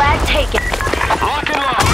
Flag taken. Lock and lock.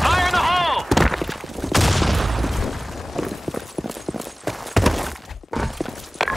Fire in the hole!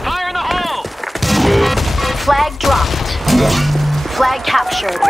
Fire in the hole! Flag dropped. Flag captured.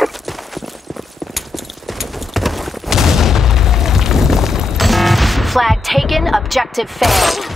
Flag taken, objective failed.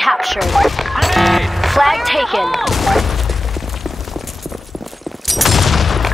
Grenade! Flag taken.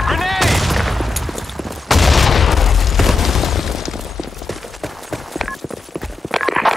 Grenade!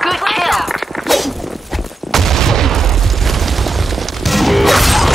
Good kill.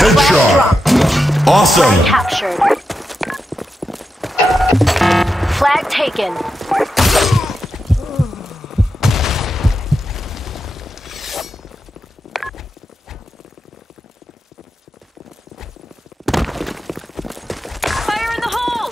Headshot. Flag Awesome. captured. Flag taken. Fire in the hole!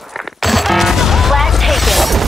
Flag taken.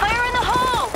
Fire in the hole!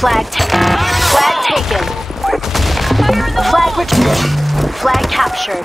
Flag taken. Flag taken. Flag returned. Flag captured.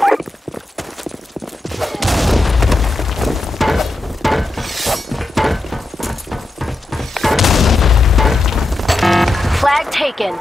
Flag taken.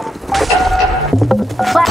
Flag.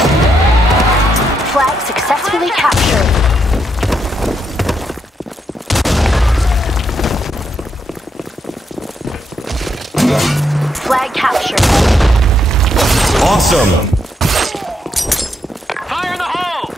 Flag successfully captured. Flag captured. Awesome. Fire in the hole!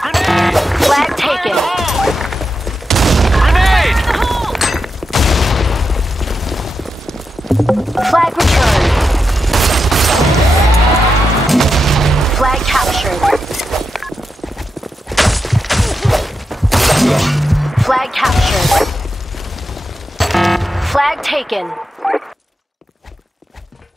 Grenade! Flag Fire in taken. the hole! Grenade! Flag returned. Flag captured. Flag captured. Flag taken.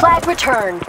Flag returned.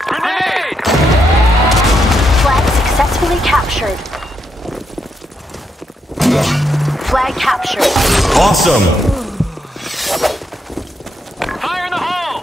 Grenade! Flag successfully captured. Flag captured. Awesome. Fire in the hole!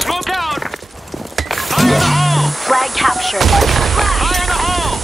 Smoke out! Fire in the hole! Flag captured. Fire in the hole!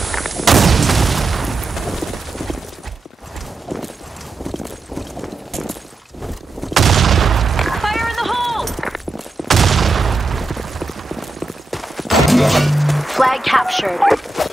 Fire in the hole! Flag captured.